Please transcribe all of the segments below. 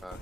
Ha.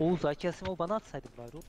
Oğuz Aki Asimov bana atsaydın bari oğlum.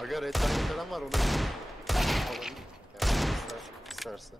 Aga red line falan var onu. Alabilir. Yani ister, isterse.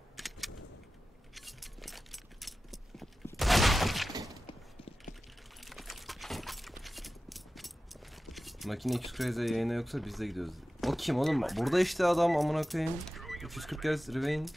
Makine 200 crazy yayına yoksa biz de gidiyoruz. O kim oğlum? Burada işte adam amına koyayım. 340 Hz Rivain.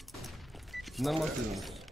Kimden bahsediyorsunuz?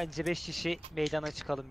Bence 5 kişi meydana çıkalım.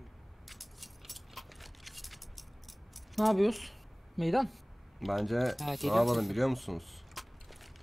Ne yapıyoruz? Meydan. Bence ne geliyor yapalım biliyor musunuz?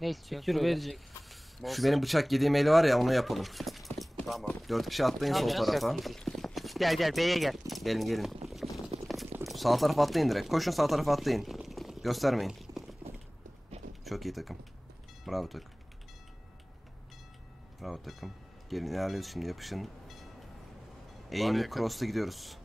Ne istiyorsun? Secure söyle. verecek. Şu benim bıçak yediğim eli var ya onu yapalım. Tamam. 4 kişi atlayın sol yapacağız? tarafa. Gel gel B'ye gel. Gelin gelin. Sağ tarafa atlayın direkt. Koşun sağ tarafa atlayın. Göstermeyin. Çok iyi takım. Bravo takım. Bravo takım. Gelin ilerliyoruz şimdi yapışın. Aim'li yakın. cross'ta gidiyoruz.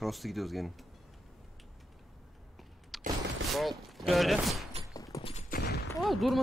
Cross'ta gidiyoruz gelin. Sol. Gördüm. Aa durma.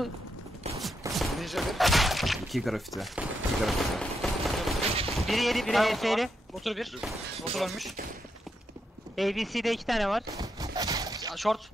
Ninja bir. 2 grafiti. 2 grafiti. Biri yedi biri Ha, HS'li. Motor 1. Motor ölmüş. ABC'de 2 tane var. Ya, Short.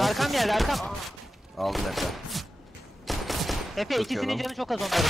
Arkam geldi arkam. Aldın Efe. Efe Çok ikisinin canı çok az onların.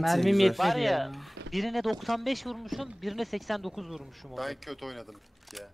Mermim yetmedi Var ya. ya. Birine 95 vurmuşum, birine 89 vurmuşum. Ben kötü oynadım ya.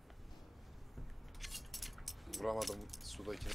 Vuramadım sudaki.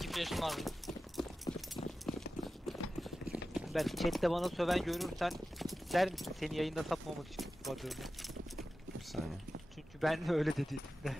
İki flash'ım var. Ben chatte bana söven görürsen der misin seni yayında satmamak için tutmadığımı? Bir saniye. Çünkü ben de öyle dediydim de.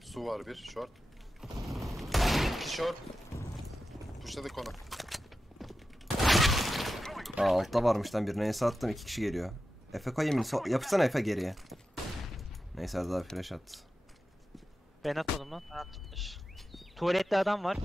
Su var bir short. İki short. Pushladık onu. Aa altta varmış lan birine ace attım 2 kişi geliyor. Efe koyayım mı? So yapsana Efe geriye. Neyse Erdal abi flash attı. Ben atmadım lan. Ha, tutmuş. Tuvalette adam var.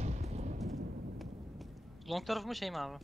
Long tarafı mı şey mi abi?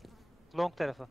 Long tarafı.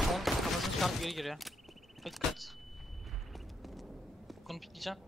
Long kafasını çıkarıp geri giriyor. Dikkat. Bunu pikleyeceğim.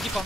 İki kon.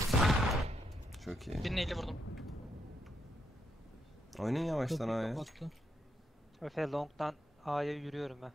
Çok iyi. Birini elle vurdum. Oynayın yavaştan A'ya. kapattı. Efe long'dan A'ya yürüyorum ben.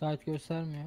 Saat göstermiyor.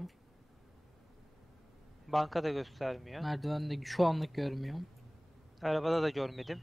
Banka da göstermiyor. Merdivende şu anlık görmüyorum. Arabada da görmedim.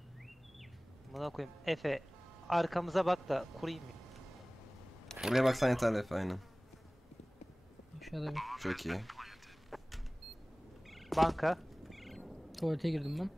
Buna koyayım. Efe arkamıza bak da kurayım mı? Buraya baksan yeterli Efe aynen. Aşağıda bir Çok iyi. Banka. tuvalete girdim ben.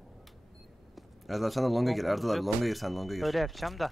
Erdal sen de longa gir. Erdal abi longa gir sen longa gir. Öyle yapacağım da.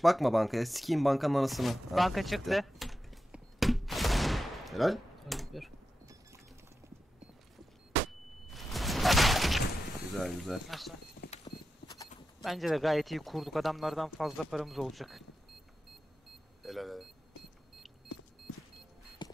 Hiç bakma bankaya. Sikeyim bankanın anasını. Ha, Banka çıktı. Helal. Güzel güzel. Bence de gayet iyi kurduk. Adamlardan fazla paramız olacak. Helal helal.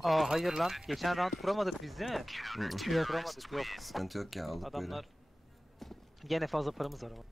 Aa hayır lan. Geçen round kuramadık biz değil mi? Hı hı. Yok. Kuramadık yok. Sıkıntı yok ya aldık Adamlar böyle. gene fazla paramız var ama.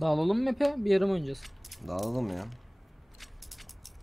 Dağılalım mı map'e? Bir yarım oynayacağız. Dağılalım ya.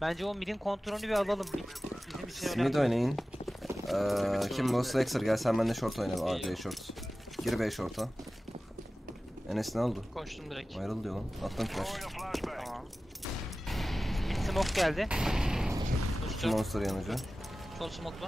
Bence o midin kontrolünü bir alalım. Bir- Bizim için Siz önemli. mid oynayın. Ee, kim bu? Slexer gel sen benimle short oyna. Aa. B short. Gir B short'a. Enes ne oldu? Koştum direkt. Ayrıl diyor lan. Attım flash. Tamam. Mid smoke geldi. Düştü. monster yanıcı. Short smoke'lu.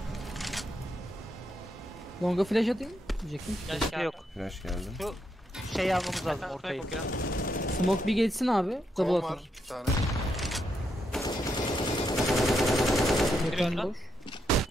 Longa flash atayım. Diyecektim. Gel Hiçbir gel. yok. Flash geldi. Şu şey almamız lazım ortayı. Smoke bir geçsin abi. Double var bir tane. Mekan boş.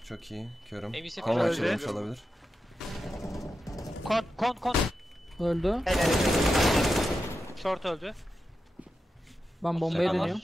Çok iyi. Körüm. Kon öldü. açılmış olabilir. Kon kon kon. Öldü. Helal. Short öldü. Ben bombaya var. dönüyorum.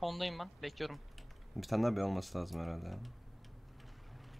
Kondayım ben. Bekliyorum. Bir tane daha B olması lazım herhalde ya.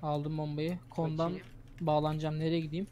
Aldım bombayı. Kondan bağlanacağım. Nereye gideyim?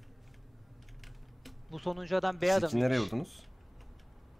Bu sonuncu adam B adam. City nereye vurdunuz?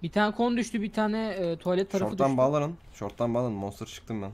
Bir tane kon düştü, bir tane e, tuvalet tarafı Short'tan düştü. bağlanın. Short'tan bağlanın. Monster çıktım ben.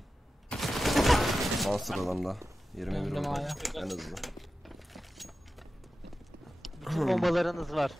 Monster adamda. 21 Döndüm. En hızlı. Bütün bombalarınız var.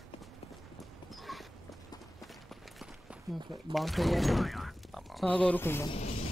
Neyse, Bankaya gel. Tamam. Sana doğru koyacağım.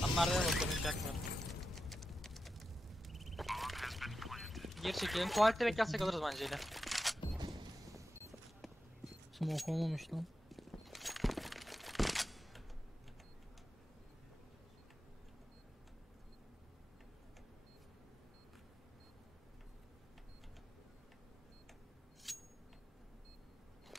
Hiç yakmıyorum. Geri çekelim. Tuvalette beklersek alırız bence yine. Smoke olmamış lan.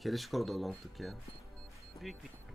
Keleş koruda longtuk ya. Büyük bir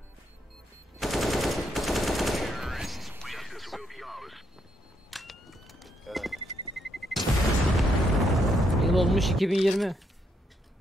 olmuş 2020.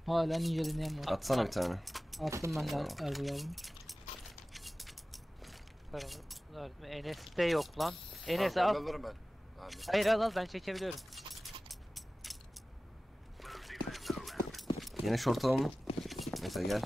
Hala ninja dinleyen var. Atsana bir tane. Attım ben de Erbil abi. Enes'te yok lan. Enes Tamam, al. ben alırım ben. Abi. Hayır al al ben çekebiliyorum. Yine short alalım. Neyse gel.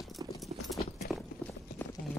Tamam.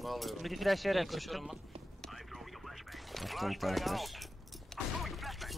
Onu alıyorum. Midi flashlayarak Geri koşuyorum ben. Attım bir tane flash.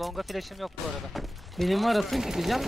Longa flash'ım yok bu arada. Benim var atın gideceğim mi?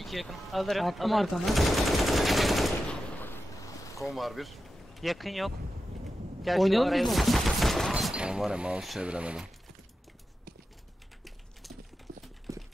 İki yakın. Alırım. Attım alırım. arkana. Kon var bir. Yakın yok. Gel Oynayalım mi? Ama var ya mouse çeviremedim.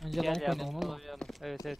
Bence Gel long ya oynayalım ama. Evet evet.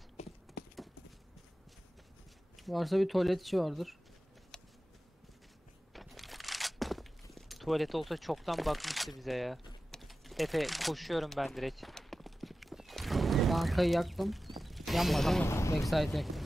Varsa bir tuvalet içi vardır. Tuvalet olsa çoktan bakmıştı bize ya. Efe koşuyorum ben direkt. Bankayı yaktım. Yanmadı ama backside yaktım.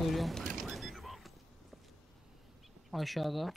Görüyorum. Aşağıda.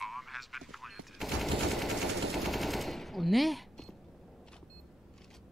O ne?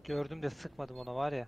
Gördüm de sıkmadım ona var ya.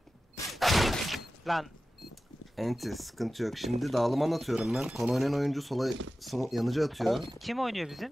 Lan Enti sıkıntı yok. Şimdi dağılım anlatıyorum ben. Konu oynayan oyuncu sola yanıcı atıyor. kim oynuyor bizim?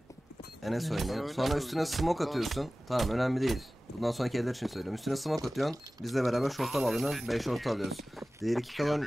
Enes oynuyor. Sonra üstüne smoke atıyorsun. Tamam önemli değil. Bundan sonraki eller için söylüyorum. Üstüne smoke atıyorsun. Bizle beraber short'a bağlanıyorsun. 5 short alıyoruz. Diğer iki kalan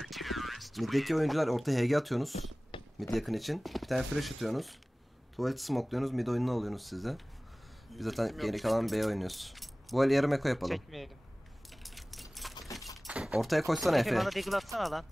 middeki oyuncular orta HG atıyorsunuz. Mid yakın için. Bir tane flash atıyorsunuz. Tuvalet smokluyorsunuz. Mid oyununu alıyorsunuz size. Biz zaten geri kalan B oynuyoruz. Bu el yarım eko yapalım. Çekmeyelim. Ortaya koşsana Efe, Efe. bana deagle atsana lan.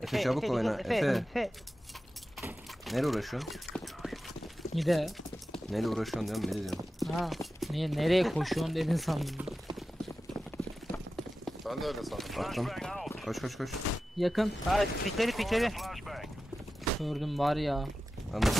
Efe çabuk deagle, oyna. Efe, Efe. Efe. Neyle uğraşıyorsun? Gide. Neyle uğraşıyorsun diyorum. Midi diyorum. Ha. Niye nereye koşuyorsun dedin sandım. Ben de öyle sandım. Attım. Koş koş koş. Yakın. Ha piteli piteli. Gördüm var ya. Ben de vur.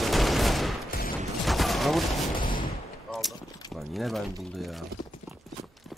Aldım. Lan yine ben buldu ya.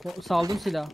Ko- saldım silah.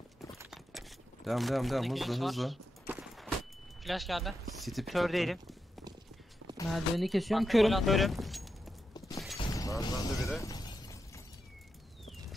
Devam devam devam Peki, hızlı var. hızlı. Flash geldi. City pick Kör attım. değilim. Merdiveni kesiyorum. Körüm. Körüm. Merdivende biri.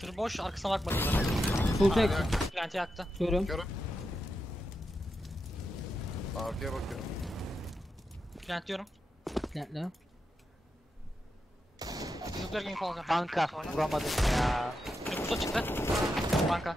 Tır boş arkasına bakmadım Full tek. ben. Plant'i yaktı. Körüm. Görüm. Arkaya bakıyorum. Plant diyorum. Netle. Nuclear Game Falcon. Banka. Vuramadım ya. Nüfusa çıktı. Banka.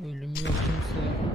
Ölüm yok kimse.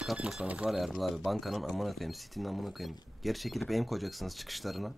Oğlum pick atmasanız var ya Erdal abi bankanın amına koyayım City'nin amına koyayım. Geri çekilip aim koyacaksınız çıkışlarına.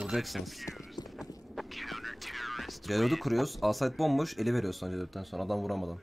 Vuracaksınız. C4'ü kuruyoruz. Asayt bomboş. Eli veriyorsun C4'ten sonra adam vuramadan.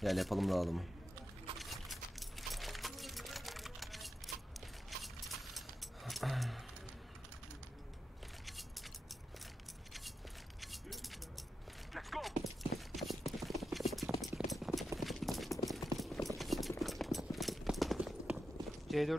Gel yapalım dağılımı.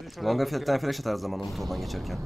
C4'ü şurada Longa field'den flash atar zaman Umut oradan geçerken.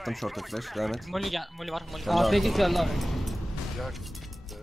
Attım short'a flash. Devam et. Molly gel. Molly var. Molly var. AP git. Yak.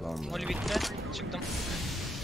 Lan be. Molly bitti. Çıktım.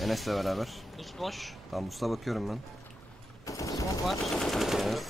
Enes'le beraber. Buz boş. Tamam Bus'a bakıyorum ben. smoke var. Evet.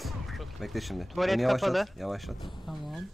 Bekle şimdi. Tuvalet Onu yavaşlat. kapalı. Yavaşlat. Tamam.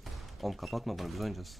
Oğlum kapatma bunu biz oynayacağız.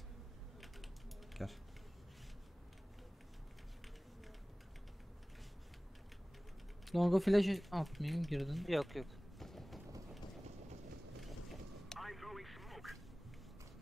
Gel. Longa flash atmayayım girdin. Yok yok.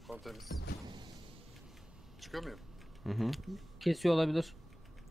Kon temiz. Çıkıyor muyum? Hı hı. Kesiyor olabilir.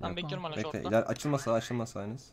Ben bekliyorum hala Bekle. short'ta. İler açılmasa açılmasa henüz.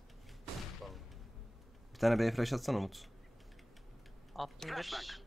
Tamam. Bir tane B flash atsana Umut. Attım bir.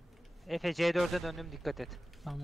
Efe C4'e döndüm dikkat et. Tamam.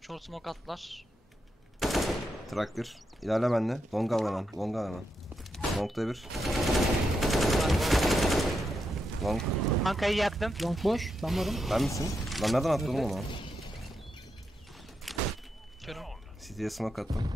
Short smoke attılar. Trak 1. İlerle benle. Long al hemen. Long al hemen. Long'da bir. Long. Bankayı yaktım. Long boş. Ben varım. Ben misin? Lan nereden attın Evet. oğlum onu? Körüm. City'ye smoke attım.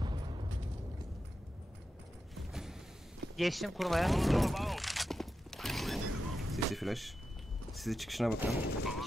Geçtim kurmaya. City flash. City çıkışına bakın.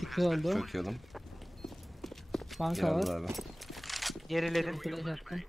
Çok iyi oğlum. Banka Geldi var. abi. Geriledim. Flash attım.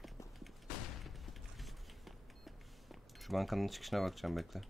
Şu bankanın çıkışına bakacağım bekle.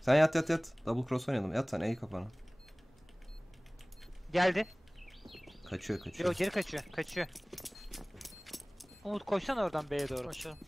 Sen yat yat yat. Double cross oynayalım. Yat sen eğ kafana. Geldi. Kaçıyor kaçıyor. Yok geri kaçıyor. Kaçıyor. Umut koşsana oradan B'ye doğru. Koşuyorum.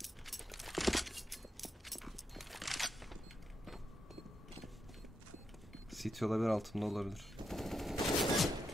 City olabilir altında olabilir.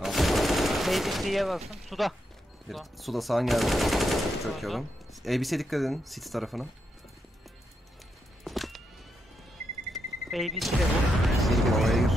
Altında. ABC'ye bastım. Suda. Bir, Suda. suda sağın geldi. Çok iyi Suda. oğlum. ABC dikkat edin. City tarafına. ABC de bu. Gir oraya gir.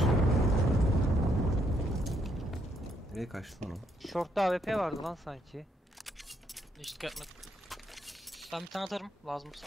Nereye kaçtı lan o? Short'ta AWP vardı lan sanki. Hiç dikkat etmedim. Ben bir tane atarım. Lazımsa.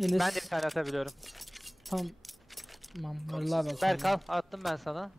Enes. Ben de bir tane atabiliyorum. Tam. Tamam. Vallahi bak. Attım ben sana.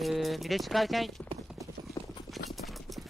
Ee, mide çıkarken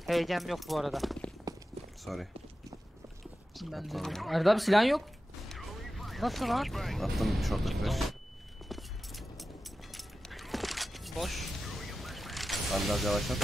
heyecan yok bu arada. Sorry. Ben de. Erda abi silahın yok. Nasıl lan? Attım short'a flash. Boş. Ben biraz yavaşlat.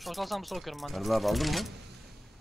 Short alsam bu sola bakıyorum ben de. Erdal abi aldın mı?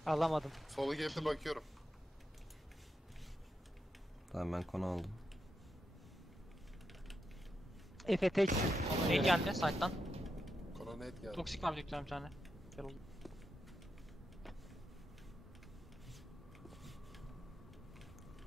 Alamadım. Solu gap'e bakıyorum. Tamam ben konu aldım. Efe tek. Ne geldi side'dan. Kona net geldi. Toksik var bir tane. Yarıldı.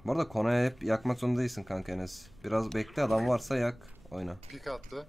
Bu arada konuya hep yakmak zorunda değilsin kanka Enes. Biraz bekle adam varsa yak. Oyna. Pik attı.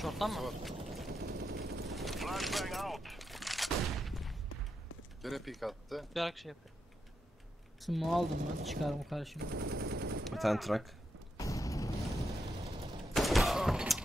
Short'tan mı? Var. Gene pik attı. Bir şey yap. Smoke aldım ben. Çıkarım karşıma. Bir tane truck.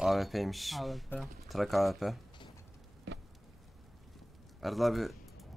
AWP'ymiş. AWP. Truck AWP. Erdal abi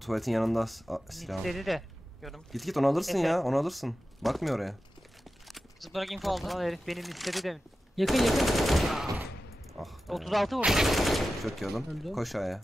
tuvaletin yanında silah. İstedi de. Gördüm. Git git onu alırsın Efe. ya onu alırsın. Bakmıyor oraya. Zıplarak info aldı. Lan herif benim istedi de. Yakın yakın. Ah. be. 36 vurdu. Çok iyi oğlum. Öldü. Koş aya.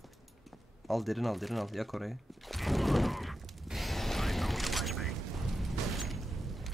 Al derin al derin al. Yak orayı.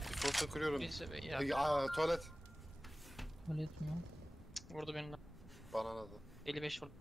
Default'a kuruyorum. Birisi be- ya. Peki, Aa tuvalet. Tuvalet mi? Vurdu beni de. Bananadı. 55 vurdu.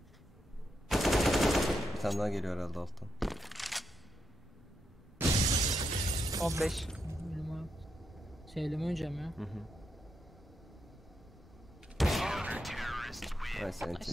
Bir tane daha geliyor herhalde alttan. 15. Elime Seyleme oynayacağım ya. Hı hı. Nice anti.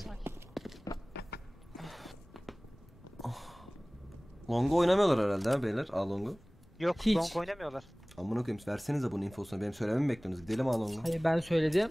Long'u oynamıyorlar herhalde ha beyler. A Long'u. Yok Hiç. long oynamıyorlar. Amına koyayım versenize bunun infosunu. Benim söylememi mi bekliyorsunuz? Gidelim A Long'u. Hayır ben söyledim.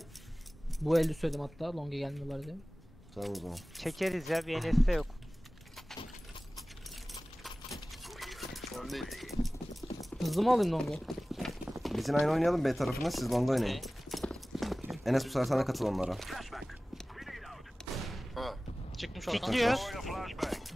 Bu elde söyledim hatta. Long'a gelmiyorlar diye. Tamam o zaman. Çekeriz ya bir NS'de yok. Sorun değil. Hızlı mı alayım Long'u? Bizim aynı oynayalım B tarafına siz Long'da oynayın. Enes bu sefer de katıl onlara. Ha. Çıktım short'tan. Pikliyor.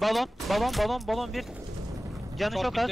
Balon, balon, balon, balon bir. Canı çok az.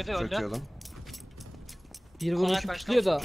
Bir vuruşu pikliyor da.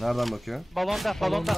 Nereden bakıyor? Balonda, balonda.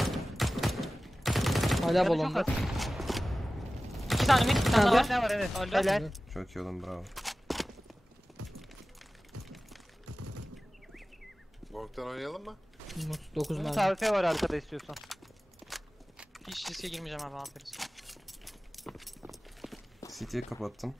Hala Canı çok balonda. az. İki tane mid, bir Bir tane tane var. daha var evet. Öldü. Helal. Çok iyi oğlum bravo. Long'dan oynayalım mı? 9 Bunun mermi. KVP var arkada istiyorsan. Hiç riske girmeyeceğim abi aferin. CT'yi kapattım.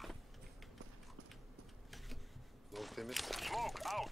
Long temiz.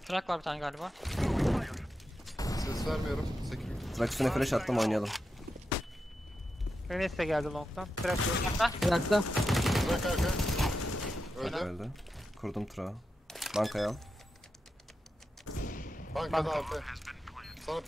Trak var bir tane galiba. Ses vermiyorum. Security. Traksiyona flash attım oynayalım. Enes de geldi long'dan. Trap yok. Bıraktı. Bırak arka. Öldü. Öldü. Kurdum trağı. Bankaya al. Bankada altı. Sana.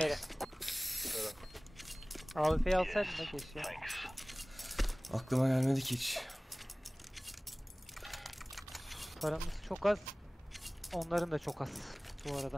Evet. Şöyle. AWP'yi alsaydın da keşke. Aklıma gelmedi ki hiç. Paramız çok az. Onların da çok az bu arada.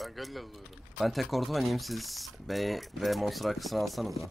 Ben Galil alıyorum. Ben tek orta oynayayım siz B ve monster arkasını alsanız da.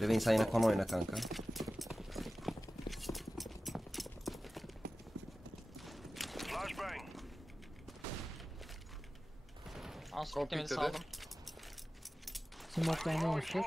Revin sen yine konu oyna kanka. Dedi. saldım. Smoke'la oynamışlar.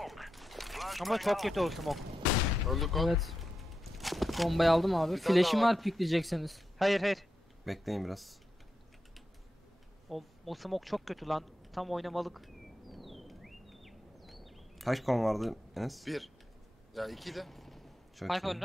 Ama çok kötü o smoke. Öldük o. Evet. Bombayı aldım abi. Bir tane Flash'im daha var. var pikleyeceksiniz. Hayır hayır. Bekleyin biraz. O, o smoke çok kötü lan. Tam oynamalık. Kaç kon vardı Enes? Bir. Ya iki de. Çok Pipe iyi.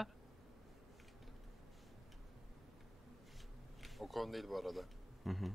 O kon değil bu arada. Hı hı.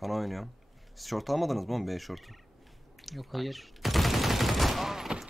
Kana oynuyorum. Siz short almadınız mı B short'u? Yok hayır.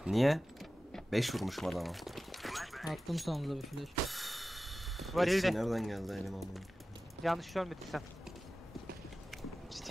Niye? 5 vurmuşum adama. Attım sanırım bir flash. Varilde. Nereden geldi elim amına? Yanlış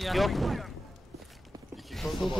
yani. Yok. Sol.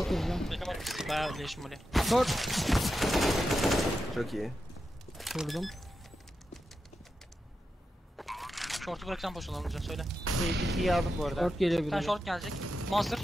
Beklemedim. Bayağı değişim. Short. Çok iyi. Vurdum. Short'u bırakacağım pozisyonu alınca söyle. APC'yi aldım bu arada. Short geliyor Bir tane biri. short gelecek. Monster.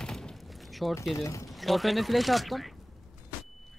Short geliyor. Short önüne flash attım.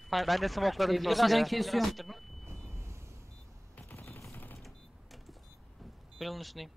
Pipe. Ben de smokeladım. Sonra sen ya. kes- kesiyorum. Barrel'ın üstündeyim.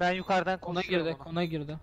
Ben yukarıdan Kona konuşuyorum girdi. ona. Kona girdi.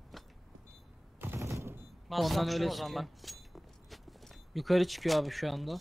Ondan Ondan öyle öyle o zaman çıkıyor. ben. Yukarı çıkıyor abi şu anda.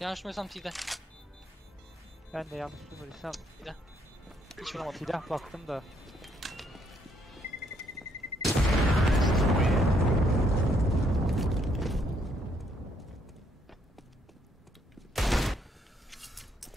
Yanlış mı T'de. Ben de yanlış duymadıysam. Hiç vuramadım. Silah baktım da.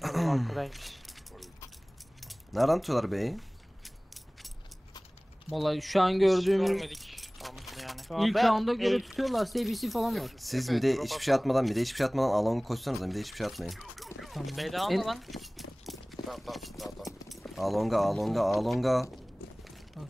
Arkadaymış. Nereden tutuyorlar B'yi? Vallahi şu an Hiç gördüğümüz Görmedik. Tamam ilk rounda göre tutuyorlarsa ABC falan var. Siz Efe, bir de hiçbir şey atmadan bir de hiçbir şey atmadan alongu koşsanıza bir de hiçbir şey atmayın. Tamam. En- alma lan. Tamam tamam tamam tamam. Alonga alonga alonga.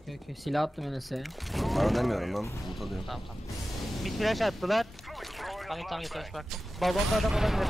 Okey okey. Silah attım Enes'e. Bana demiyorum lan. Umut alıyorum. Tamam tamam. Bir flash attılar. Ben bir tane getirmiş bıraktım. Balonda adam olabilir.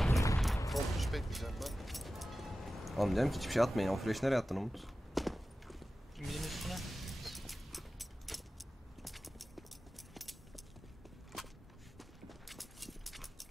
Çok kuş bekleyeceğim ben. Oğlum diyorum ki hiçbir şey atmayın. O flash nereye attın Umut? Üstüne.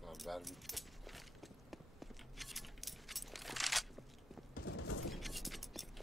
Tamam ver bitti.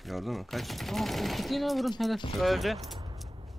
Gördün mü? Kaç? Gittiğine vurun helal. Öldü.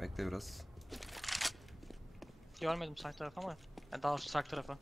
Bekle biraz. Görmedim sağ tarafı ama. Yani daha doğrusu sağ tarafı.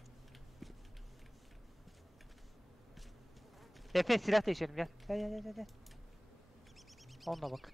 Efe silah değişelim gel. Gel gel gel gel. Onunla bak.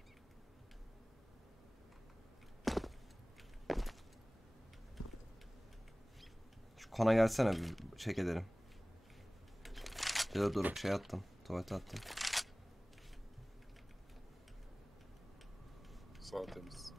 Şu kona gelsene bir çek edelim. Ya da dur şey attım. Tuvalete attım. Sağ temiz.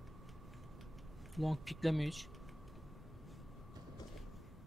Long piklemiyor hiç.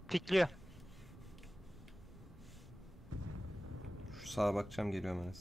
Pikliyor. Şu sağa bakacağım geliyorum Enes.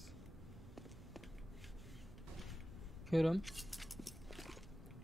Körüm.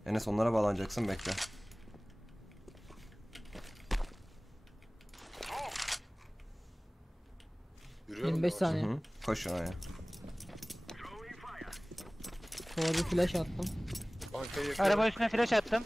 Enes onlara bağlanacaksın bekle. Yürüyorum 25 yavaş. Hı saniye. hı. Koş oraya. Sola bir flash attım. Bankayı yakıyorum. Araba üstüne flash attım.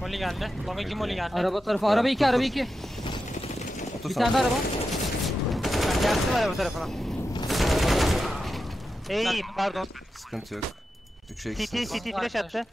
Molly geldi. Longa iki Molly geldi. Araba tarafı. Araba 2 araba 2. Otur Bir tane de araba. Yaktım araba tarafına. Ey pardon. Sıkıntı yok. 3 City eksi. City flash attı.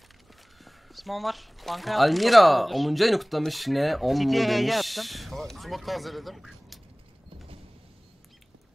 Small var. Bankaya attım, Almira çok olabilir. 10. ayını kutlamış ne 10 mu demiş. attım. Aa, Smoke tazeledim.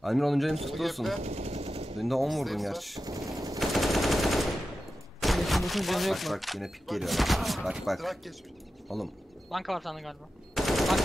Almira 10. ayını kutlu olsun. Dün de 10 vurdun gerçi. Canı yok Bak mu? bak yine pik geliyor. Bak bak. Geçmiş. Oğlum Banka var sende galiba. Banka.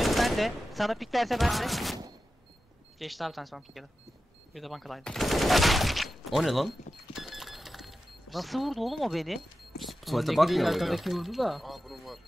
Önüm ben de. Sana piklerse ben de. Geçti abi tanesi bana pikleri. Bir de bankadaydı. o ne lan? Nasıl vurdu oğlum o beni? Tuvalete Öndeki bakmıyor değil, muydu? Arkadaki vurdu da. Aa bunun var.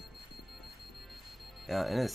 Ya Enes.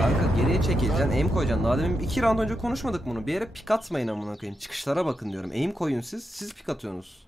Kanka geriye çekileceksin, aim koyacaksın. Daha demin iki round önce konuşmadık bunu. Bir yere pik atmayın amına koyayım. Çıkışlara bakın diyorum. Aim koyun siz, siz pik atıyorsunuz.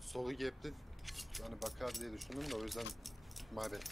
Solu gap'ti. Hani bakar diye düşündüm de o yüzden mabet.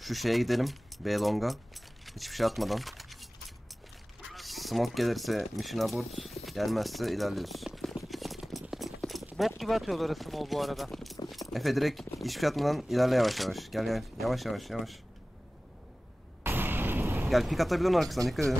Şu şeye gidelim. B longa. Hiçbir şey atmadan. Smoke gelirse mission abort. Gelmezse ilerliyoruz. Bok gibi atıyorlar small bu arada. Efe direkt hiçbir atmadan ilerle yavaş yavaş. Gel gel. Yavaş yavaş yavaş. Gel pik atabilir onun arkasından dikkat edin.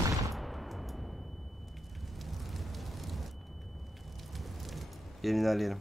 Gelin ilerleyelim.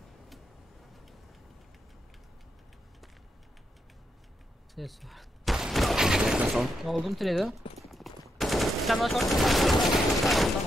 Ses var. Yakın son. Aldım trade'e. Tane daha short.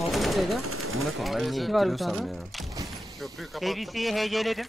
Aldım trade'e. Amına koyayım ben niye İki var bir tane. ya. Köprüyü kapattım. ABC'yi HG'ledim.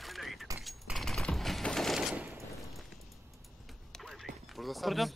Burada sen Vurdum.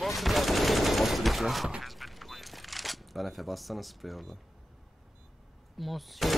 Monster geldi. Monster 2. Ben Efe bassana sprey orada. Mos şey.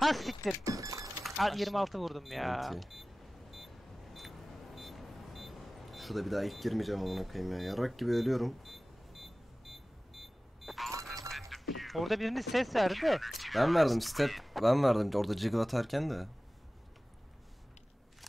Ha siktir. Ha, 26 vurdum ya. Evet. Şurada bir daha ilk girmeyeceğim amına koyayım ya. Yarrak gibi ölüyorum. Orada birinin ses verdi. Ben verdim step. Ben verdim orada jiggle atarken de.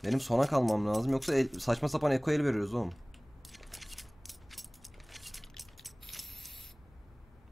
Benim sona kalmam lazım yoksa el- saçma sapan eko el veriyoruz oğlum.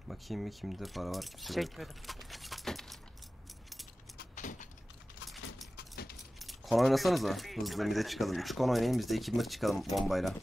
Bakayım bir kimde para var kimse yok. Kon oynasanıza hızlı bir de çıkalım. 3 kon oynayın biz de 2 maç çıkalım bombayla.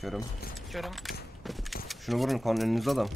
Körüm. Körüm. Şunu vurun kon önünüzde adam.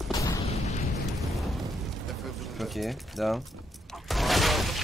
Çok iyi. Devam.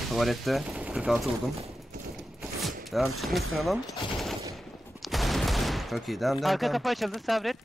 Tuvalette 46 vurdum. Devam çıkın üstüne lan. Çok iyi. Devam devam. Arka devam. kapı açıldı sabret.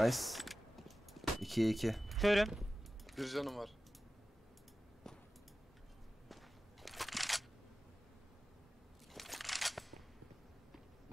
Nice. 2'ye 2. Körüm. Bir canım var.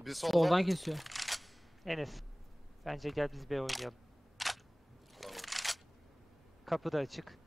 Bir sol Soldan kesiyor. Enes. Bence gel biz B oynayalım. Tamam. Kapı da açık.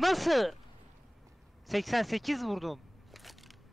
Nasıl? 88 vurdum.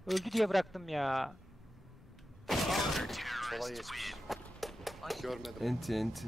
Öldü diye bıraktım ya. Sola geçmiş. Görmedim. Enti enti.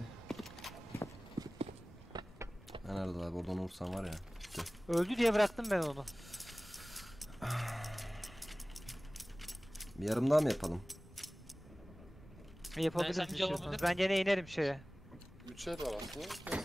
Ben nerede abi oradan vursam var ya. Gitti. Öldü diye bıraktım ben onu. Bir yarım daha mı yapalım? Yapabiliriz sence istiyorsanız. olabilir. Ben gene inerim şeye. Üç el var aslında. Neyse.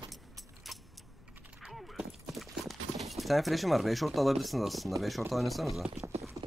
Bir tane flash'im var. B short da alabilirsiniz aslında. B short oynasanıza.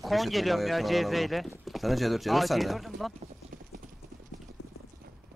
Kon Teşekkür geliyorum ya CZ ile. Sen de C4 C4 Aa sende. C4'üm lan.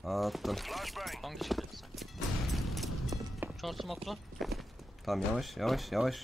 Attım. Longa çıktı sen. Short smoke'lu. Tamam yavaş yavaş yavaş.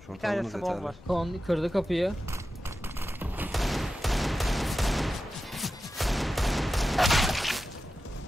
Bir Short tane aldınız smoke yeterli. var. Kon kırdı kapıyı.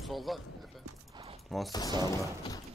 Solda Efe. Monster sağında.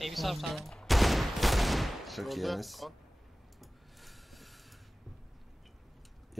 ABC var bir tane. Çok Solda. Kon.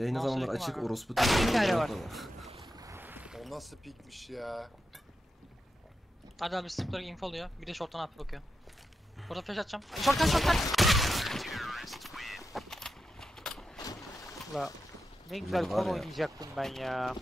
Yayın ne zamanlar açık var. orospu Bir tane var. O nasıl pikmiş ya? Hadi abi stripleri info oluyor. Bir de short'tan AP bakıyor. Burada flash atacağım. Short kaç short kaç. La ne güzel Bunlar var kon ya. oynayacaktım ben ya.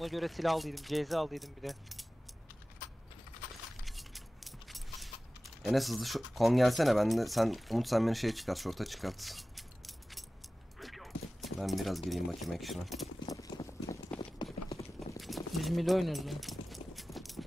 Ona göre silah aldıydım, CZ aldıydım bir de. Enes hızlı şu kon gelsene ben de sen Umut sen beni şeye çıkart şorta çıkart. Ben biraz gireyim bakayım action'a. Biz mid oynuyoruz lan.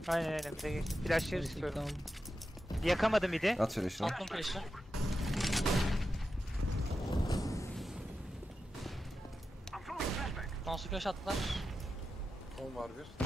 Aynen aynen bir de geçtim. Neyse, sıkıyorum. tamam. Yakamadım bir de. At şöyle şunu. Attım flash'ı. Monster flash attılar. Kon var bir.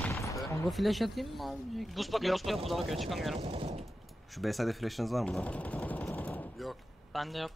Kongo flash atayım mı abi? Boost bakıyor, boost bakıyor, boost bakıyor. Çıkamıyorum. Şu B'side'de flash'ınız var mı lan? Yok. Bende yok.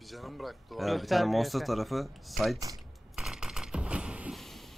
Bir canım bıraktı o. Evet, bir tane monster tarafı side.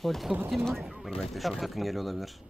Politik kapatayım mı? Dur bekle short yakın geliyor olabilir.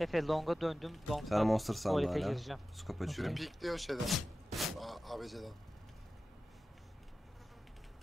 Efe longa döndüm. Bir tane Long'dan monster tuvalete hala. gireceğim. Scope açıyorum. pikliyor şeyden. A ABC'den.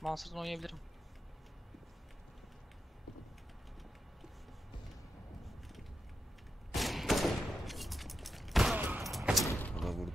Monster'dan oynayabilirim.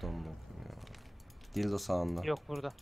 Buradan bakıyor ya. Dildo sağında. Yok burada.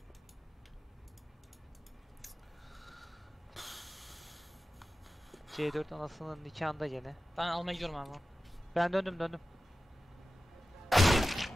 C4 anasının nikahında gene. Ben almaya gidiyorum abi. Ben döndüm döndüm.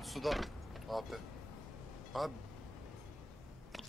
Suda. AP. Abi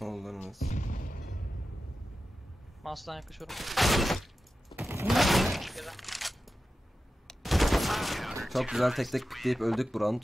Ne oldu lan Enes? Monster'dan yaklaşıyorum. Çok güzel tek tek pikleyip öldük bu round.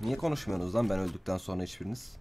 Niye konuşmuyorsunuz lan ben öldükten sonra hiçbiriniz?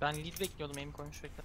Ben lead bekliyordum aim koymuş bekle.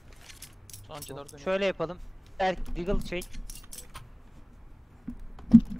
Sonra C4 dönüyor. Şöyle yapalım. Berk Deagle çek.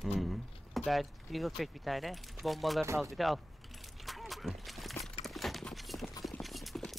Hı -hı. Berk Deagle çek bir tane. Bombalarını al bir de al.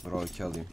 Bro 2 alayım.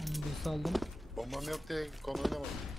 Onu bir saldım. bombam yok diye kon oynamadım.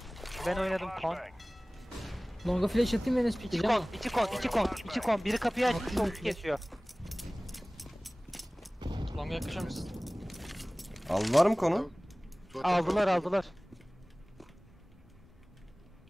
Ben oynadım kon. Longa flash atayım Enes İki kon, iki kon, iki kon, iki kon. Biri kapıyı açmış, çok atıyor. kesiyor. Long'a yaklaşır mısın? Aldılar mı konu? Aldılar, aldılar.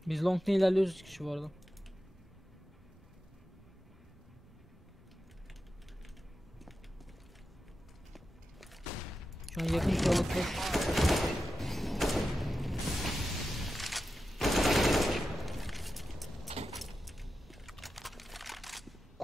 Biz long'da ilerliyoruz üç kişi bu arada. Şu an yakın şuralık boş.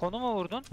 Konu mu vurdun?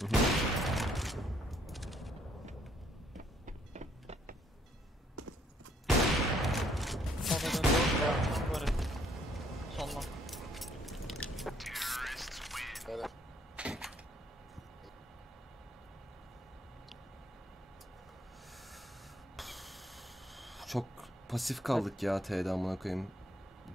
Çok pasif kaldık ya T'de amına koyayım.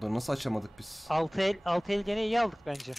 Bunları nasıl açamadık biz? 6 el, 6 el gene iyi aldık bence.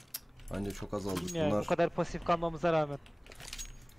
Bence çok az aldık Yani bunlar. bu kadar pasif kalmamıza rağmen.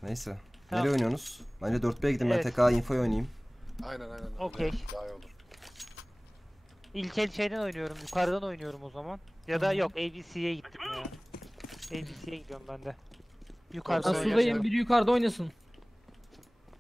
Neyse. Tamam. Nereye oynuyorsunuz? Bence 4B'ye gidin ben Evet. tek A info'yu oynayayım. Aynen aynen. Okey. Daha iyi olur. İlk el şeyden oynuyorum, yukarıdan oynuyorum o zaman. Ya da yok, ABC'ye gittim ya. ABC'ye gidiyorum ben de. Yukarıdan Ben Ben oynayacağım. sudayım biri yukarıda oynasın.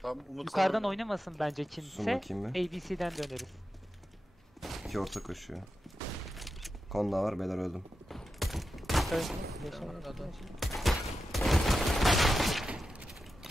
Tam Umut Yukarıdan sana- oynamasın bence kimse. ABC'den döneriz. İki orta koşuyor. Kon daha var beyler öldüm. Evet.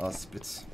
A split.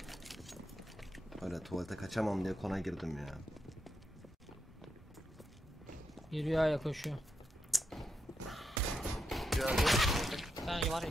Öyle tuvalete kaçamam diye kona girdim ya. Yürüyor aya koşuyor. Geldi. Tane var ya.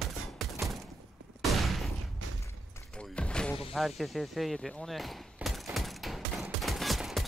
Oy. Oğlum herkes HS yedi. O ne?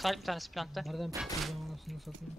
Side bir tanesi plantte. Nereden pikleyeceğim anasını satayım.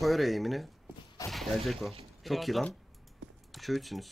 Koy oraya eğimini. Gelecek o. Çok iyi lan. 3'e 3'sünüz.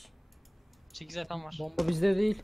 8 FM var. Bomba bizde değil.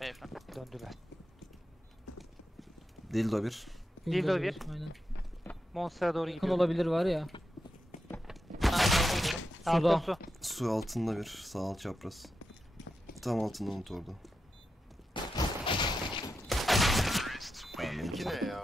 Beyefendi. Döndüler. Dildo 1. Dildo bir. Aynen. Monster'a doğru Yakın olabilir var ya. Suda. su. Su altında bir. Sağ alt çapraz. Tam altında unut orada. Tamam, İki ne ya?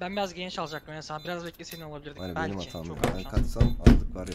Ben biraz genç alacaktım mesela biraz bekleseydin olabilirdik. Hani Belki. benim hatam. Çok ya. Ben kaçsam aldık var ya.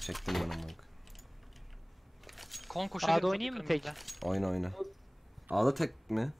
Çektim ben onu. Kon koşu A'da oynayayım mı tek? Oyna oyna. A'da tek mi?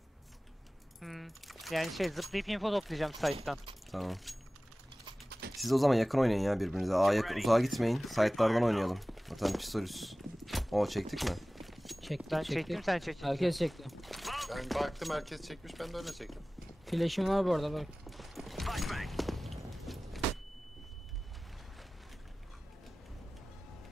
Hmm. Yani şey zıplayıp info toplayacağım site'dan. Tamam. Siz o zaman yakın oynayın ya birbirinize. A'ya yakın- uzağa gitmeyin. Site'lardan oynayalım. Zaten Pistorius. O çektik mi? Çektik Ben çektik. çektim sen çektin. Herkes çekti. Ben baktım herkes çekmiş ben de öyle çektim. Flash'im var bu arada bak.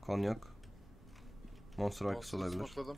Konyak. Monster arkası olabilir. smokladım.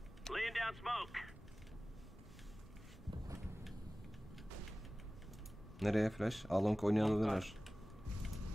Nereye flash? Alonk oynayabilirler.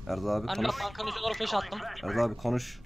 Erdal abi Ben konuş. de bankanın üzerine doğru flash attım. Erdal abi konuş.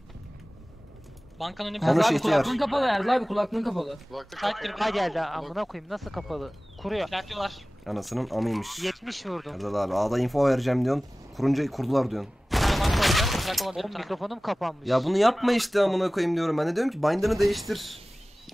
Bankanın önüne Konuş abi ihtiyar. kulaklığın kapalı Erdal abi kulaklığın kapalı. Kulaklık kapalı. Ha geldi amına koyayım nasıl kapalı? Kuruyor. Flertiyorlar. Anasının amıymış. 70 vurdum. Erdal abi A'da info vereceğim diyorsun. Kurunca kurdular diyorsun. Bir tane banka olacak. Flash olabilir Oğlum bir tane. mikrofonum kapanmış. Ya bunu yapma işte amına koyayım diyorum. Ben de diyorum ki bind'ını değiştir.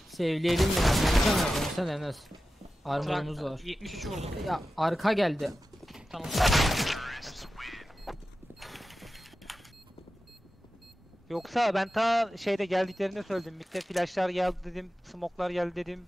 Sevleyelim ya. Dönsen ya dönsen Enes. Armorumuz Trak- var. 73 vurdum. Ya arka geldi. Tamam. Yoksa ben ta şeyde geldiklerinde söyledim. Mid'de flashlar geldi dedim. Smoklar geldi dedim.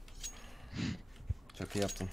Çok iyi yaptın.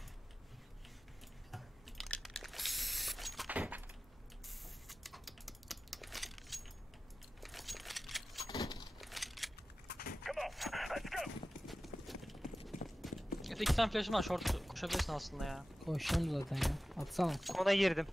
Efe iki tane flash'ım var. Short koşabilirsin aslında ya. Koşacağım zaten ya. Atsana. Kona girdim.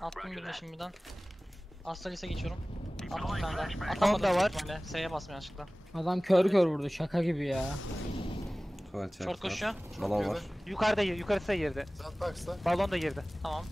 Attım birine şimdiden. Astralis'e geçiyorum. Attım bir Atamadım da var. Böyle. S'ye basmıyor yanlışlıkla. Adam kör kör vurdu şaka gibi ya. Tuvalet Short koşuyor. Balon var. Yukarıda yukarısı da girdi. Sandbox'ta. Balon da girdi. Tamam.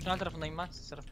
Tünel tarafındayım ben. Siz taraf.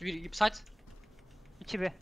Bir, bir site. 2B.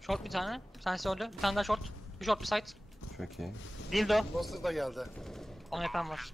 Short bir tane. Bir tanesi öldü. Bir tane daha short. Bir short bir site. Çok iyi. Dildo. Monster da geldi. 10 HP'm var.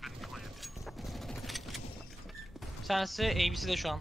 Bir tanesi ABC'de şu an.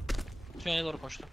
Tünele doğru koştu.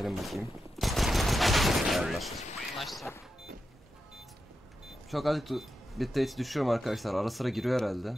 Gelin bakayım. Try. Çok azıcık bitrate düşüyorum arkadaşlar. Ara sıra giriyor herhalde.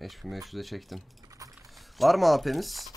...5500'e çektim. Var mı AP'miz?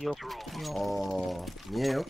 Yok. Yok. Aa, niye yok?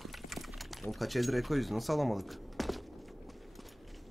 O kaç eldir Eko'yuz nasıl alamadık?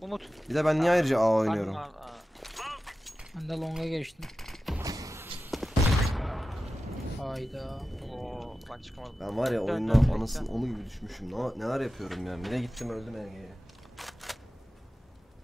Umut. Bir de ben niye ayrıca A oynuyorum? Ben de longa geçtim. Hayda. Oo, ben çıkamadım. Ben var ya dön, anasının onu gibi düşmüşüm. Ne, neler yapıyorum ya. Bir de gittim öldüm Enge'ye.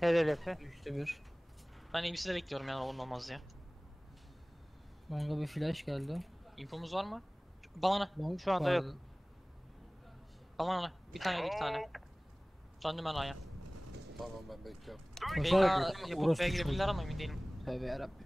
TRLF. Düştü bir. Ben ABC'de bekliyorum yani olur olmaz diye. Longa bir flash geldi. Infomuz var mı? Balana. Long Şu anda yok. vardı. Balana. Bir tane iki tane. Döndüm ben A'ya. Tamam ben bekliyorum. Koşarak B'ye yapıp B'ye girebilirler ama emin değilim. Tövbe yarabbim.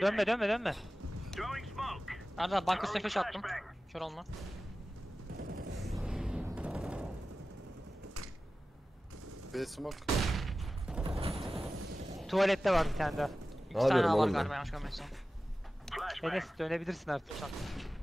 Dönme dönme dönme. Nerede? Banka flash attım. Kör olma. B smoke. Tuvalette var bir tane daha. İki Ne tane yapıyorum daha var oğlum ben? galiba yanlış görmediysem. Enes dönebilirsin artık.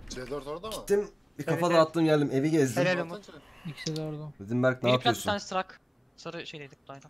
C4 orada mı? Gittim bir kafa Evet, dağıttım geldim evi gezdim. Helal. Umut. İkisi de orada. Dedim Berk ne Biri plat bir yapıyorsun? tanesi trak. Sarı şeydeydik dayda.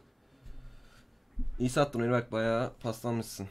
İyi sattın oyunu Berk bayağı paslanmışsın.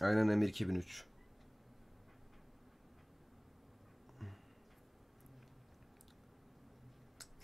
Aynen Emir 2003.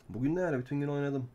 Bugün ne yani bütün gün oynadım.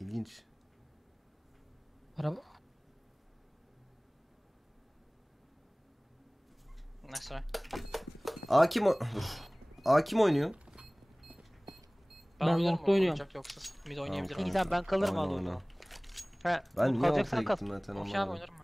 İlginç. Araba. Try. A kim o- Dur. A kim oynuyor? Ben long'da oynuyorum. oynayacak Yoksa mid oynayabilirim. Tamam. İyi tamam ben kalırım al. He. Ben niye kalacaksan ortaya kal. gittim zaten Okey abi anlamadım. oynarım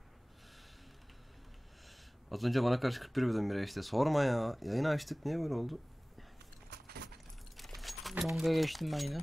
ben. Az önce bana karşı 41 birden bire işte. Sorma ya. Yayını açtık niye böyle oldu? Longa geçtim ben yine.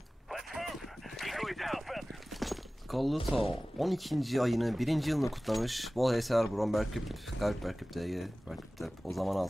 Kalluto 12. ayını 1. yılını kutlamış. Bol HSR Bron Berkip, Kalp Berkip DG, Berkip Tep. O zaman al.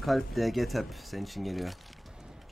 Kalp DG Tep senin için geliyor.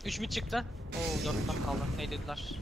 3 mid çıktı. Oo 4 tam kaldı. Ne dediler?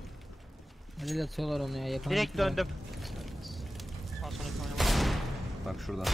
Nereye atıyorlar onu ya? Yapan Direkt döndüm. Ondan sonra. Bak şurada.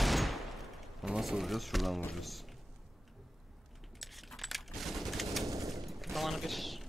Onu nasıl vuracağız? Şuradan vuracağız. Zamanı bir.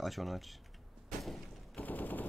Aç onu aç.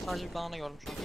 Sadece bir banana gördüm şu an.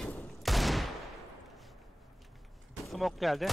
Smoke geldi.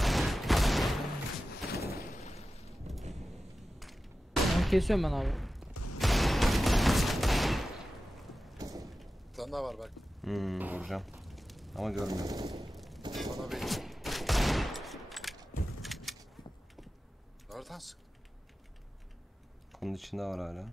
Ben kesiyorum ben abi. Bir tane daha var bak. Hmm, vuracağım. Ama görmüyorum. Bana bir. Nereden sık? Konun içinde var hala.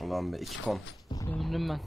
Ulan be iki kon. Döndüm ben.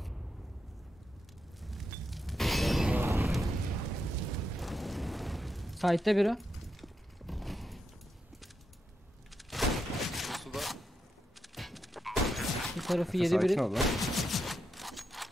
Site'de biri. Bu suda. Bir tarafı yedi biri. ol lan.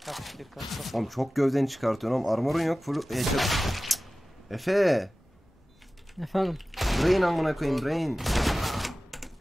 Kapıştır kapıştır. Oğlum çok gövdeni çıkartıyorsun oğlum. Armorun yok. Full headshot. Efe. Efendim. Brain amına koyayım brain.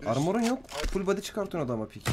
Armorun yok. Full body çıkartıyorsun adama pik.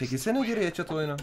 Çekilsene geri headshot oyna.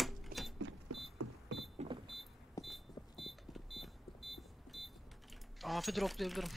AP droplayabilirim.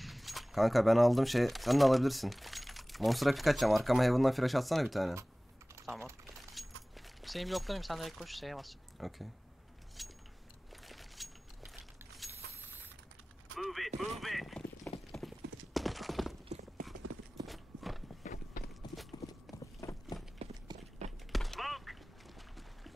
Kanka ben aldım şey. Sen de alabilirsin. Monster'a pik atacağım. Arkama Heaven'dan flash atsana bir tane. Tamam. Seni bloklarım sen direkt koş şeye bas. Okey.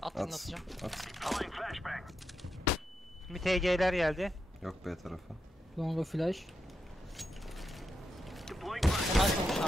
At At. atacağım. At. Bir TG'ler geldi. Yok B tarafı. Longa flash.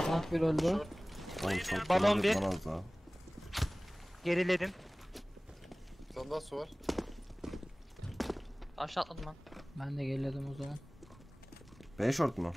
Tank bir öldü. Oğlum çok Balon bir. lan az daha. Geriledim. Bir tane daha su var. Aşağı atladım ben. Ben de geledim o zaman. B short mu?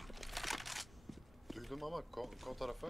Duydum ama kon, kon tarafı.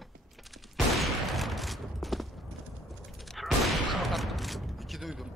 İki duydum.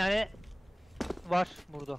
Tane var burada.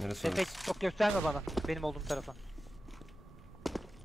Neresi Efe orası? çok gösterme bana. Benim olduğum tarafa.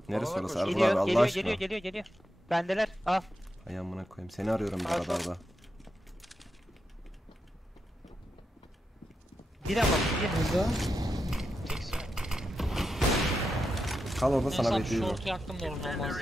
Neresi orası? koş. Erdal abi Geliyor, Allah geliyor, aşkına. geliyor, geliyor, geliyor. Bendeler. Al. Ay amına koyayım. Seni arıyorum bir Al, al. radarda. Bir ama bir. Burada. Kal orada sana son bir duyurum. short'u yaktım da orada olmaz.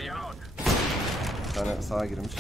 Bir tane sağa girmiş.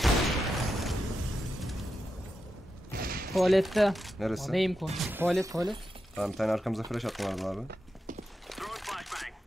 Tuvalette. Neresi? Neyim konu? Tuvalet tuvalet. Tamam bir tane arkamıza flash Erdal abi.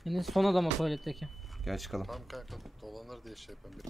Yine son adam o tuvaletteki. Gel çıkalım. Tamam kanka dolanır diye şey. Bir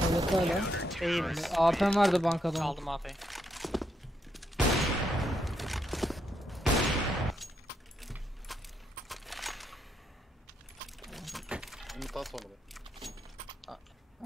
Tuvalette hala. Eğil. AP'm vardı bankada. Aldım AP'yi. Umut at onu.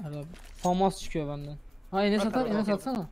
Hala. Famas çıkıyor benden. Ha Enes At atar Enes at. atsana.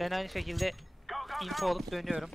Ben aynı şekilde info alıp dönüyorum.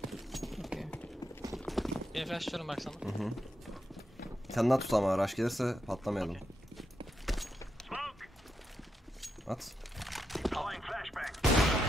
Beni flashlıyorum bak sana. Hı hı. Sen daha tut ama rush gelirse patlamayalım. At.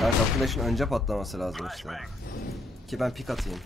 Kanka flash'ın önce patlaması lazım işte. Ki ben pik atayım.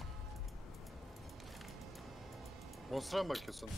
Monster'a mı bakıyorsun?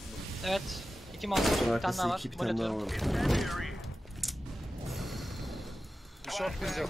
Evet. İki monster. Bir tane daha var. bir tane daha var. Bir short bir can.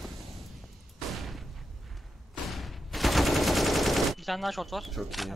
Bir tane daha short var. Çok iyi.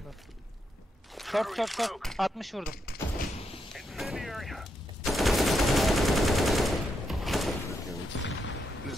Short short short. 60 vurdum.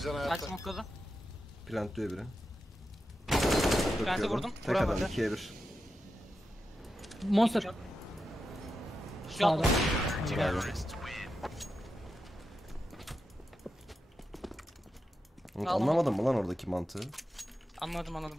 Can Kaç hayatta. smoke'ladı? Plantliyor biri. Plant'e Bakıyorum. vurdum. Tek adam Vuramadı. 2'ye 1. Monster. Sağda. Bravo. Umut, Aldım. Anlamadın mı lan oradaki mantığı? Anladım anladım.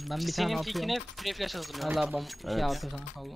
Ben bir tane Senin atıyorum. ilkine free flash hazırlıyorum. Hala bom Evet. şey sana kaldı.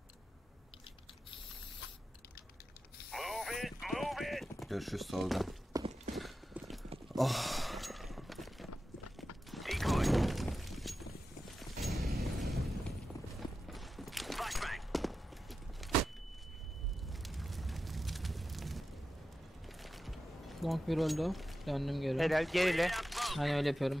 Bir öldü. Döndüm geri. Helal gerile. Hani öyle yapıyorum.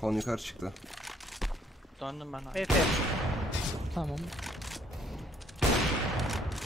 Kon yukarı çıktı. Döndüm ben. abi. Efe. Tamam.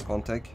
Kon tek.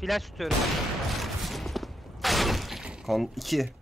Flash tutuyorum. Kon 2.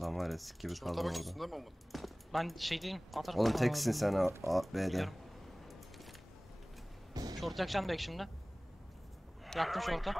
Lan var ya sik gibi kaldım bak orada. üstünde mi Umut? Ben şey değilim. Atarım. Oğlum teksin sen A, A B'de. Short yakacağım direkt şimdi. Yaktım short'u.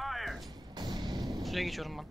Suya geçiyorum ben.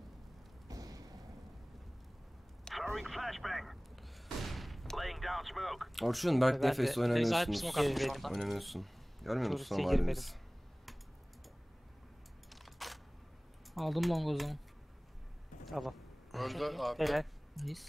Orçun Berk Nefes oynamıyorsunuz. short'a. Oynamıyorsun. Görmüyor musun son halimiz? Aldım long o zaman. Tamam. Öldü abi. Nice.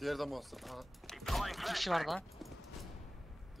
Diğeri de monster. Aha. İki kişi var daha.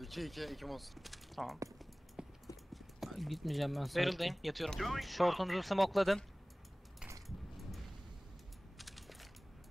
2 2 2 monster. Tamam. Gitmeyeceğim ben sana. Barrel'dayım. Yatıyorum. Shortunuzu smokeladım.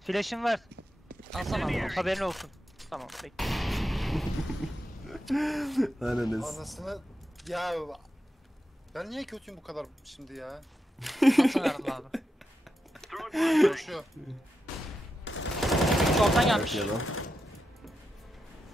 Flash'ım var. Alsana. Haberin olsun. Tamam. Bekle. Ananız. Anasını ya ben niye kötüyüm bu kadar şimdi ya? Alsana Erdal abi. Koşuyor. Short'tan gelmiş.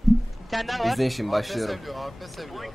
Bir tane daha var. İzleyin şimdi başlıyorum. AP seviyor, AP seviyor.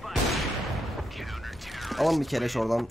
Alın bir kere oradan.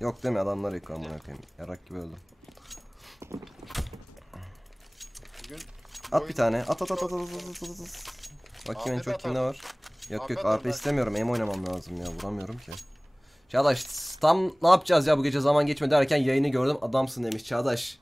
Yok değil mi adamlar yok amına koyayım. Yarak gibi öldüm. Bugün At bir tane. At at at at at at at at. at. Bakayım en çok kimde var. Yok yok AP istemiyorum. Aim oynamam lazım ya. Vuramıyorum ki. Çağdaş tam ne yapacağız ya bu gece zaman geçmedi derken yayını gördüm. Adamsın demiş Çağdaş.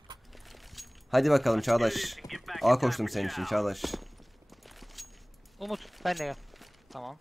Hadi bakalım Çağdaş. A koştum senin için Çağdaş. Umut ben de gel. Tamam.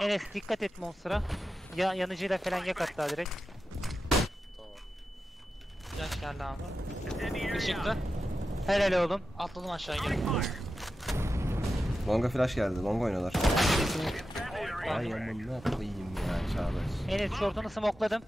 Enes dikkat et monster'a. Ya yanıcıyla falan yak hatta direkt. tamam. Flash geldi abi. Bir çıktı. Helal oğlum. Atladım aşağıya. Longa flash geldi. Long oynuyorlar. Ay amına koyayım ya Çağdaş. Enes shortunu smokeladım.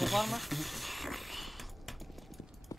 Yunus var mı?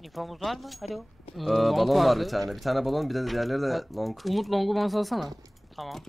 İnfomuz var mı? Alo. Ee, Ee, long balon var vardı. bir tane. Bir tane balon bir de diğerleri de long. Umut long'u bana salsana. Tamam.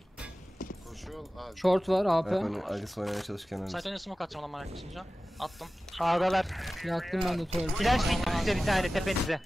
Koşuyor. Short var AP. Evet, hani Agis oynamaya çalışırken. Site önüne smoke atacağım adam merak basınca. Attım. Ağdalar. Yaktım ben de tuvalet. Flash bitti size bir tane tepenize.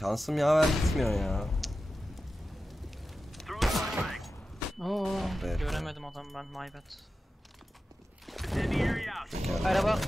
Şansım yaver gitmiyor ya. Aa, Be. Göremedim adamı ben my bad. Araba.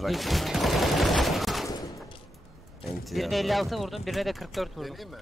Trak. Enti Birine ya. 56 vurdum, birine de 44 vurdum. deneyeyim mi?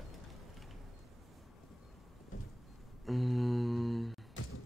Hmm,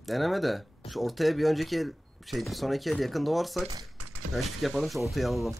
deneme de. Şu ortaya bir önceki el, şey bir sonraki el yakın doğarsak Flashpick yapalım şu ortaya alalım.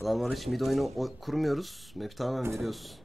Adamlar hiç mid oyunu kurmuyoruz. Map tamamen veriyoruz.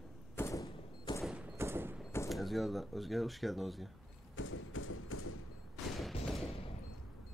Özge, Özge hoş geldin Özge.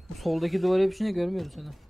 bu soldaki duvara yapışınca görmüyoruz seni.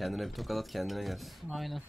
Kendine bir tokat at kendine gel. Aynen.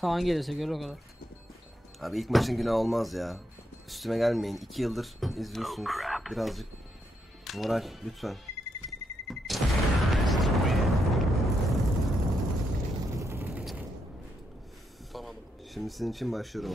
Sağın gelirse gör o kadar. Abi ilk maçın günah olmaz ya. Üstüme gelmeyin. 2 yıldır izliyorsunuz. Birazcık moral lütfen. Şimdi sizin için başlıyorum.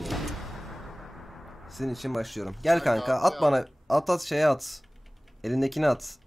Sizin için başlıyorum. Gel Kanka, at bana. At at şeye at. Elindekini at.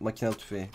Makinalı tüfeği.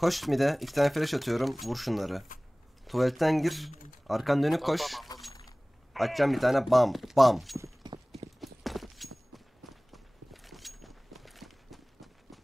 Koş mide. iki tane flash atıyorum. Vur şunları. Tuvaletten gir. Arkan dönük koş. Atacağım bir tane bam bam.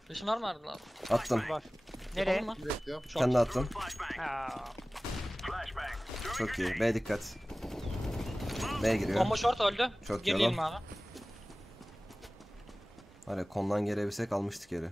Flash'ın var mı Erdal abi? Attım. Var. Nereye? Yapalım mı? Bekliyorum. Bir tane daha attım. Aa, Çok iyi. B dikkat. B giriyor. Combo short öldü. Çok iyi Gerileyelim lan. abi. Var ya kondan gelebilsek almıştık geri.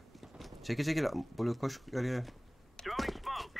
Çekil çekil. Blue koş geriye.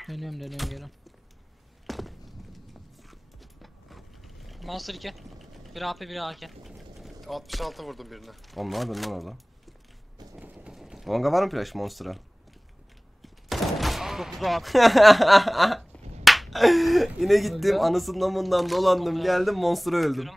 Dönüyorum dönüyorum geri. Monster 2. Bir AP bir AK. 66 vurdum birine. Oğlum ne yapıyorsun lan orada? Longa var mı flash monster'a? çok uzağım. Yine gittim anasından bundan dolandım geldim monster'a öldüm.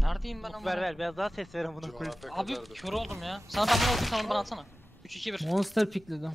Neredeyim ben ama? ver ver biraz daha ses ver amına koyayım. Abi kör oldum ya. Sana ben bunu okuyayım sana bana atsana. 3 2 1. Monster pickledim.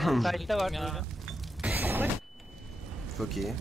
Site'de var duydum. Çok iyi.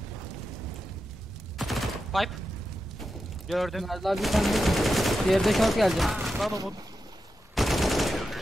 Pipe. Gördüm. Erdal bir tane. Diğeri de short gelecek. Lan Umut.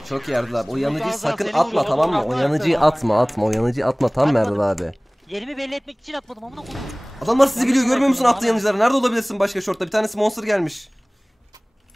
Çok abi. O yanıcıyı sakın seni atma vuruyor, tamam mı? O yanıcıyı atma. atma atma. O yanıcıyı atma tamam mı Erdal Atmadım. abi? Yerimi belli etmek için atmadım amına koyayım. Adamlar sizi biliyor görmüyor musun attığı yanıcıları? Nerede olabilirsin başka şortta? Bir tanesi monster gelmiş.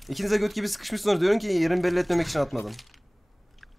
İkinize göt gibi sıkışmışsınız. Diyorum ki yerimi belli etmemek için atmadım.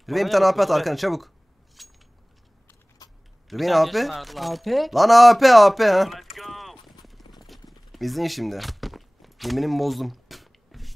Rüveyn bir tane AP at arkana çabuk. Tane AP. AP. Lan AP AP ha. İzleyin şimdi. Yeminimi bozdum.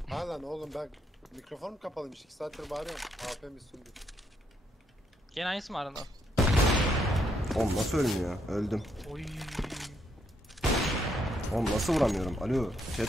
Ha lan oğlum ben mikrofonum kapalıymış. 2 saattir bağırıyorum. AP mi sündü? Gene aynısı mı arada? Oğlum nasıl ölmüyor? Öldüm. Oy. Oğlum nasıl vuramıyorum? Alo chat.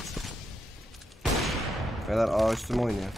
Beyler A üstüme oynuyor.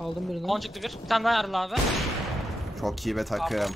Aldım birini. Kon çıktı bir. Bir tane daha yarılı abi. Çok iyi be takım.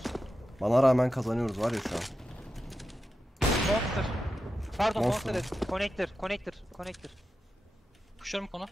Bana rağmen kazanıyoruz var ya şu an. Monster. Pardon Monster. Monster. evet. Connector. Connector. Connector. Kuşuyorum konu.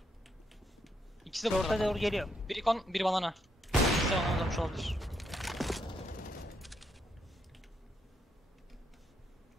İkisi de Orta burada. doğru geliyor. Biri kon, biri banana. İkisi de banana olmuş olabilir.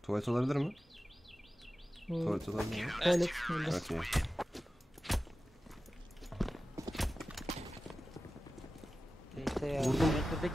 Tuvalet olabilir mi? Bu Tuvalet olabilir mi? Tuvalet. öldü. Okey. Neyse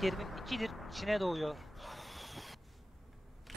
yerimin ikidir. İçine doğuyor.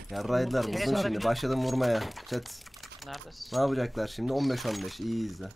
Yarraydılar buldum şimdi. Başladım vurmaya. Chat. Neredesin? Ne yapacaklar şimdi? 15-15. İyi izle.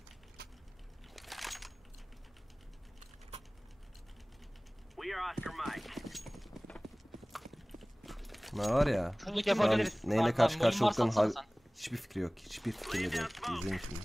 Ne var ya? Yapabiliriz. var. Neyle Var, karşı karşı Boyun varsa olduklarını atsana hal- hiçbir fikri yok. Hiçbir fikri yok. İzleyin şimdi.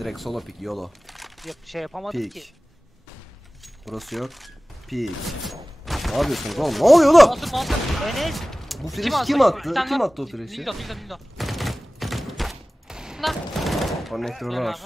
Direkt solo pick YOLO. Yap, şey yapamadık ki. Pick. Burası yok. Pick. Ne yapıyorsunuz oğlum? Ne oluyor oğlum? Enes. Bu Kim flash attı? kim attı? tane Kim attı o flash'i? Dildo dildo dildo. Konnektör Gel var. abi.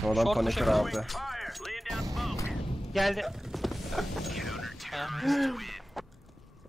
Sonradan konnektör abi. Geldi.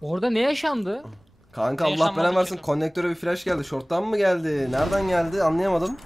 Orada ne yaşandı? Kanka Ne Allah belanı versin konnektöre bir flash geldi. Short'tan mı geldi? Nereden geldi? Anlayamadım.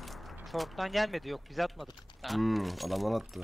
Short'tan gelmedi. Yok biz atmadık. Ha. Hmm, adamlar attı.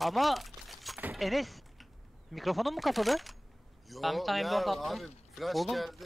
Ama Enes. Mikrofonun mu kapalı? Yo Ben bir tane ya blok attım. abi flash Oğlum. geldi.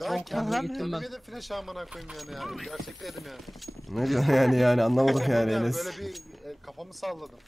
Ben Oğlum, kendim lan gittim ben. kendime de flash amına koyayım yani yani. Gerçekledim yani. Ne diyorsun yani yani anlamadım yani Yani Enes. Böyle bir e, kafamı salladım.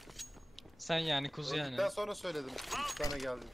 Sen yani kuzu yani. Öldükten sonra söyledim. Bir tane geldi.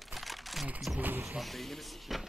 Lan beynimi sikeyim.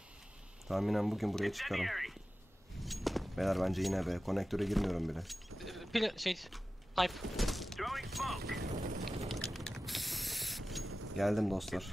Tahminen bugün buraya çıkarım. Beyler bence yine be. Konnektöre girmiyorum bile. Pil şey pipe. Geldim dostlar.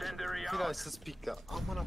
Flashsız pikle. Amına.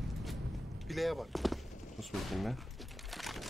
Bileğe bak. Sus bakayım be.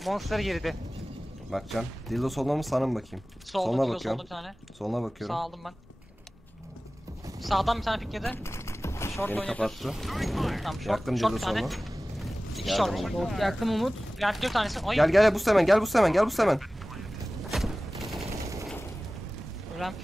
Monster girdi. Bakacağım. Dildo soluna mı sağına mı bakayım? Solda Soluna dildo, bakıyorum. solda bir tane. Soluna Sağ bakıyorum. aldım ben. Sağdan bir tane pikledi. Short Beni kapattı. Tamam short, Yaktım short dildo tane. soluna. İki Geldim short. Short yaktım Umut. Yani bir tanesi. Oy. Gel gel bu hemen gel bu hemen gel bu hemen. Ramp.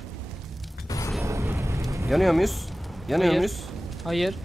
Yanıyor muyuz? Yanıyor Hayır. muyuz? Hayır.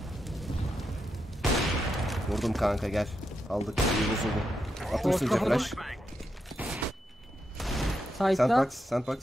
Vurdum kanka gel. Aldık. İyi bozuldu. Kapadım. flash. Side'da. Sandbox, sandbox.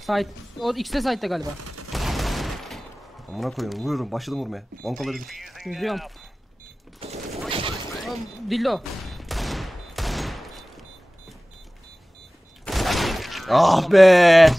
Side. O ikisi de side'da galiba. Amına koyuyorum vuruyorum başladım vurmaya. Bonkaları Üzüyorum. Dillo. Ah be!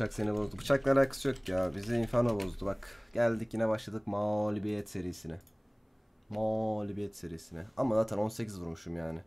Bıçak seni bozdu. Bıçakla alakası yok ya. Bizi Inferno bozdu bak. Geldik yine başladık mağlubiyet serisine. Mağlubiyet serisine. Ama zaten 18 vurmuşum yani.